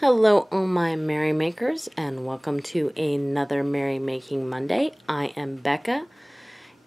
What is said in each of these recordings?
Hello, all my merry makers, and welcome to another Merry Making Monday. I am Becca.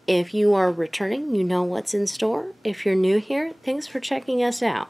If you are returning, you know what's in store. If you're new here, thanks for checking us out.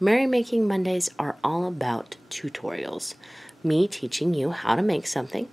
Merry Making Mondays are all about tutorials, me teaching you how to make something,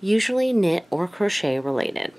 usually knit or crochet related.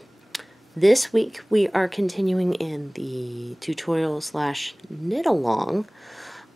This week we are continuing in the tutorial slash knit along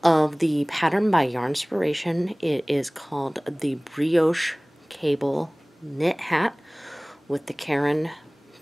of the pattern by Yarnspiration. It is called the Brioche Cable Knit Hat with the Caron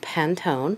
Pantone.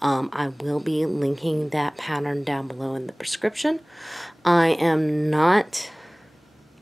Um, I will be linking that pattern down below in the prescription. I am not,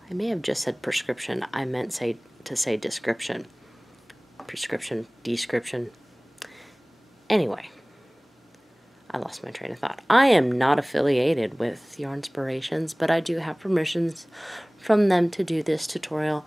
I may have just said prescription. I meant say to say description. Prescription, description. Anyway. I lost my train of thought. I am not affiliated with Yarnspirations, but I do have permissions from them to do this tutorial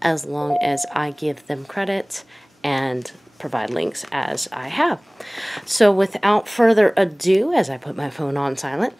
as long as I give them credit and provide links as I have. So without further ado, as I put my phone on silent,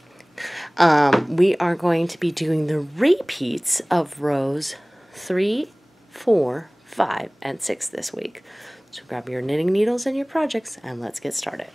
um, we are going to be doing the repeats of rows 3, 4, 5, and 6 this week. So grab your knitting needles and your projects and let's get started.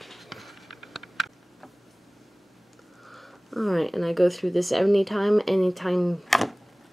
Alright, and I go through this anytime, anytime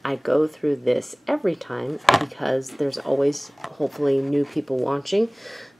I go through this every time because there's always hopefully new people watching.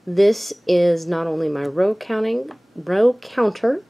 This is not only my row counting row counter,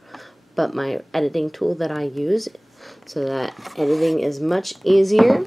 but my editing tool that I use so that editing is much easier.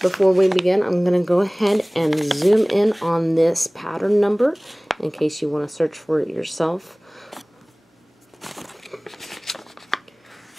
Before we begin, I'm going to go ahead and zoom in on this pattern number in case you want to search for it yourself.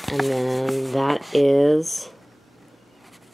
And then that is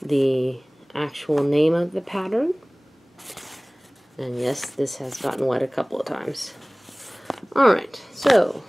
the actual name of the pattern. And yes, this has gotten wet a couple of times. Alright, so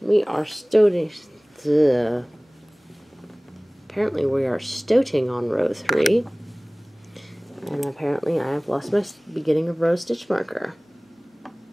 we are stoting. Apparently we are stoting on row 3. And apparently I have lost my beginning of row stitch marker.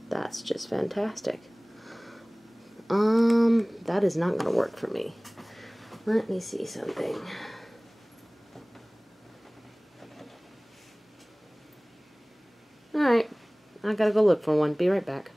That's just fantastic. Um, that is not going to work for me. Let me see something. Alright, I gotta go look for one. Be right back.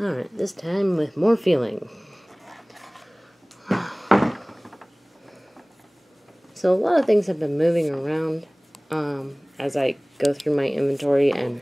Alright, this time with more feeling. So a lot of things have been moving around um, as I go through my inventory and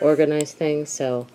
organize things, so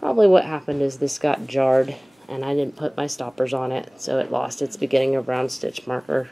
Probably what happened is this got jarred and I didn't put my stoppers on it, so it lost its beginning of round stitch marker.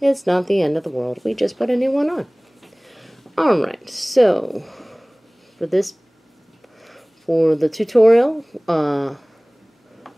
It's not the end of the world. We just put a new one on. Alright, so for this, for the tutorial, uh,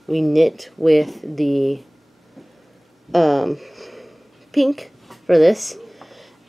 we knit with the um, pink for this.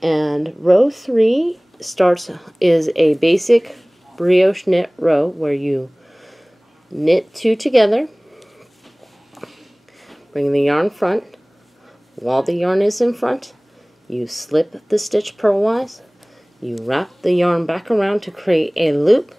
And row 3 starts is a basic brioche knit row where you knit two together, bring the yarn front. While the yarn is in front, you slip the stitch purlwise, you wrap the yarn back around to create a loop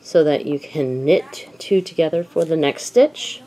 so that you can knit two together for the next stitch.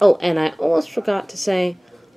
Oh, and I almost forgot to say,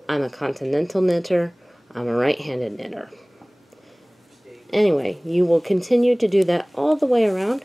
I'm a continental knitter. I'm a right-handed knitter. Anyway, you will continue to do that all the way around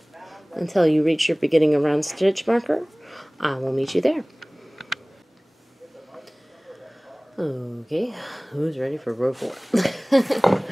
until you reach your beginning around stitch marker. I will meet you there. Okay, who's ready for row four?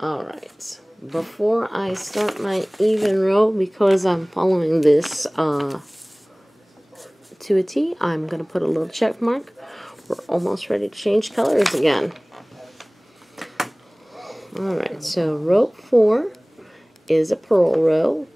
Alright, before I start my even row, because I'm following this uh, to a T, I'm going to put a little check mark. We're almost ready to change colors again. Alright, so row 4 is a purl row.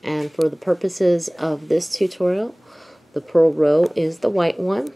And for the purposes of this tutorial, the purl row is the white one.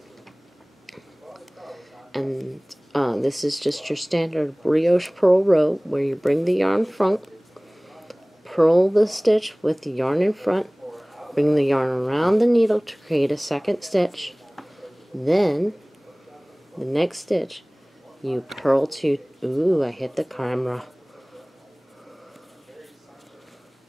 And uh, this is just your standard brioche purl row where you bring the yarn front, purl the stitch with the yarn in front, bring the yarn around the needle to create a second stitch. Then, the next stitch, you purl two, ooh, I hit the camera.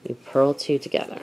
You purl two together.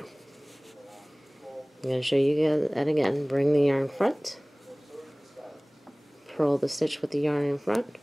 I'm going to show you that again. Bring the yarn front. Purl the stitch with the yarn in front.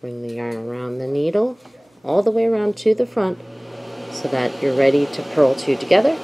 Bring the yarn around the needle all the way around to the front so that you're ready to purl two together.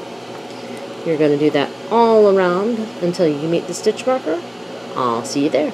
You're going to do that all around until you meet the stitch marker. I'll see you there.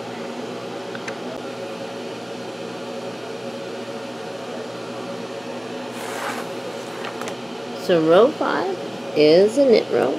So row 5 is a knit row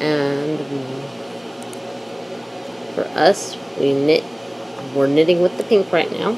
and for us we knit we're knitting with the pink right now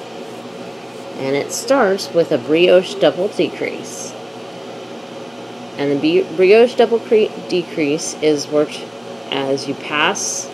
and it starts with a brioche double decrease. And the brioche double decrease is worked as you pass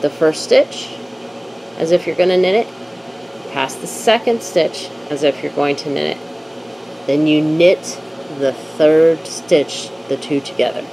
the first stitch as if you're going to knit it pass the second stitch as if you're going to knit it. Then you knit the third stitch the two together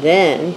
then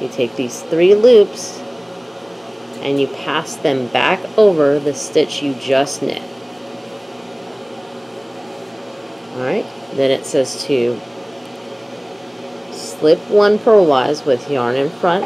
you take these three loops and you pass them back over the stitch you just knit. Alright, then it says to slip one purlwise with yarn in front.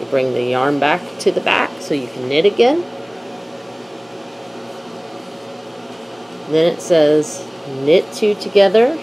You bring the yarn back to the back so you can knit again. Then it says knit two together,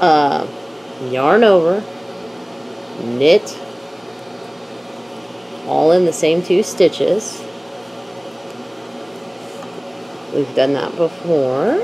uh, yarn over, knit all in the same two stitches. We've done that before,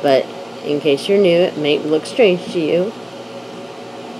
but in case you're new, it may look strange to you.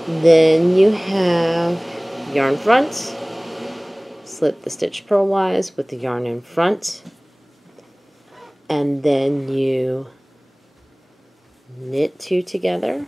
Then you have yarn front, slip the stitch purlwise with the yarn in front, and then you knit two together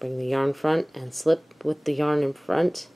bring the yarn front and slip with the yarn in front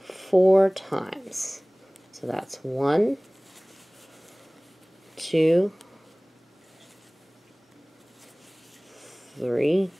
four times. So that's one, two, three,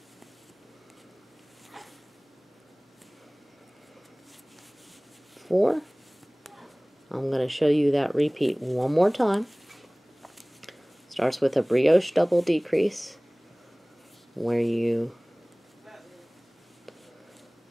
four. I'm going to show you that repeat one more time. Starts with a brioche double decrease where you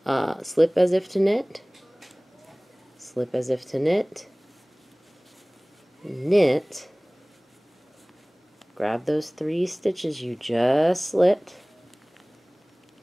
uh, slip as if to knit, slip as if to knit, knit, grab those three stitches you just slipped,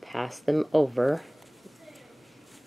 pass them over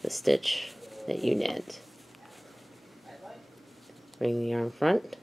the stitch that you knit. Bring the yarn front,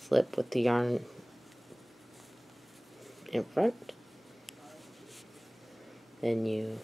slip with the yarn in front, then you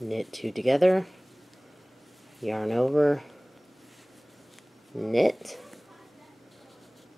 knit two together, yarn over, knit,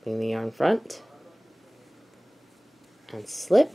bring the yarn front, and slip.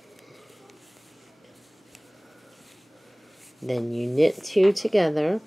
Then you knit two together,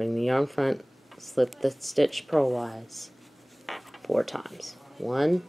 bring the yarn front, slip the stitch purlwise four times. One,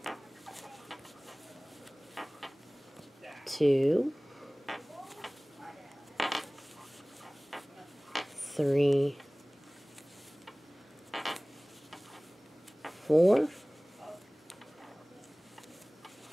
two, three, four.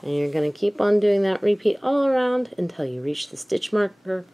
And you're going to keep on doing that repeat all around until you reach the stitch marker.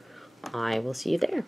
I will see you there.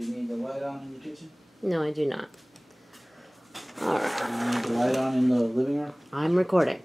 You need the light on in your kitchen? No, I do not. All right. The light on in the living room? I'm recording.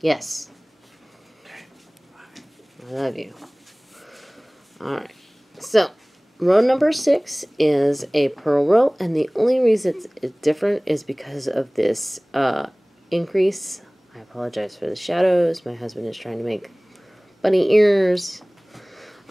Yes. Okay. I love you. Alright. So, row number six is a purl row, and the only reason it's different is because of this uh, increase. I apologize for the shadows. My husband is trying to make bunny ears.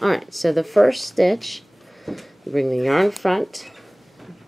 Alright, so the first stitch, you bring the yarn front,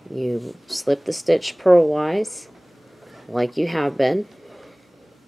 you slip the stitch purlwise, like you have been,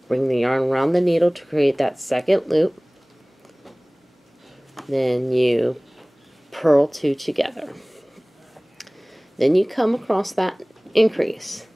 Bring the yarn around the needle to create that second loop. Then you purl two together. Then you come across that increase.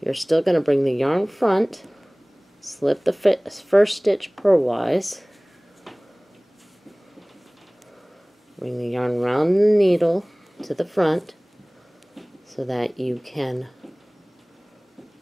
You're still going to bring the yarn front, slip the first stitch purlwise, Bring the yarn around the needle to the front so that you can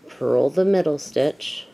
purl the middle stitch.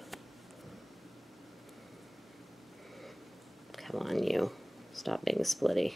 Come on, you. Stop being splitty.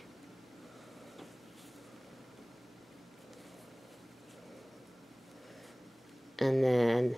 And then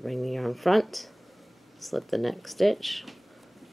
bring the yarn front, slip the next stitch,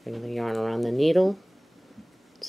bring the yarn around the needle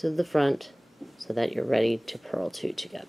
to the front so that you're ready to purl two together.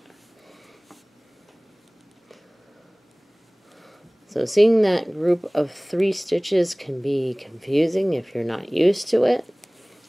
So seeing that group of three stitches can be confusing if you're not used to it.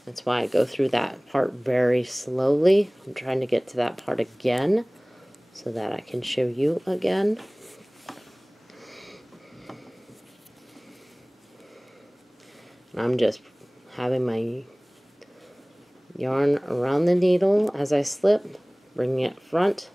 That's why I go through that part very slowly. I'm trying to get to that part again so that I can show you again. I'm just having my yarn around the needle as I slip, bringing it front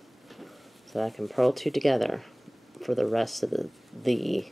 so I can purl two together for the rest of the the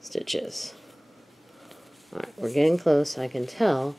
stitches. Alright, we're getting close, I can tell.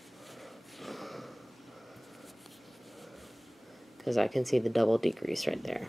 Because I can see the double decrease right there.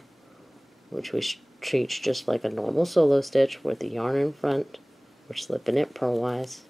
Which we treats just like a normal solo stitch with the yarn in front. We're slipping it purlwise,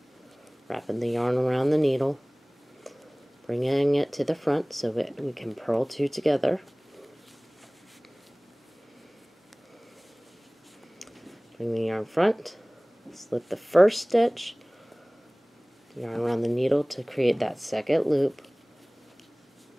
wrapping the yarn around the needle, bringing it to the front so that we can purl two together. Bring the yarn front, slip the first stitch, yarn around the needle to create that second loop,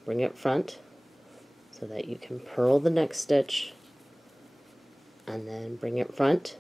bring it front so that you can purl the next stitch, and then bring it front,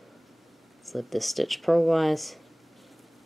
slip this stitch purlwise,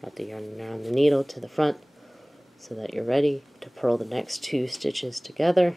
wrap the yarn around the needle to the front so that you're ready to purl the next two stitches together.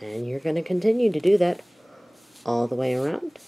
And you're going to continue to do that all the way around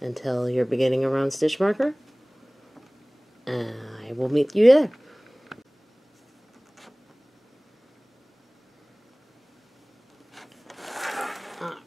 until you're beginning a round stitch marker. I will meet you there. Ah.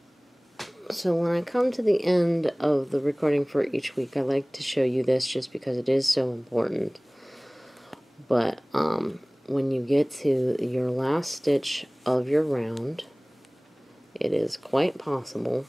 So when I come to the end of the recording for each week, I like to show you this just because it is so important. But um, when you get to your last stitch of your round, it is quite possible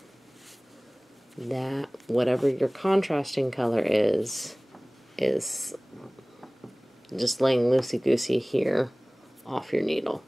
that whatever your contrasting color is, is just laying loosey-goosey here off your needle.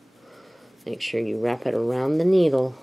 Make sure you wrap it around the needle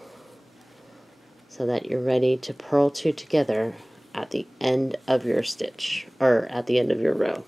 so that you're ready to purl two together at the end of your stitch, or at the end of your row.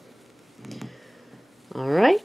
Alright,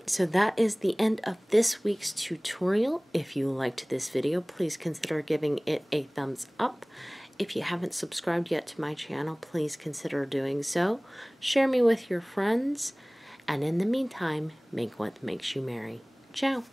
Alright, so that is the end of this week's tutorial. If you liked this video, please consider giving it a thumbs up. If you haven't subscribed yet to my channel, please consider doing so. Share me with your friends. And in the meantime, make what makes you merry. Ciao.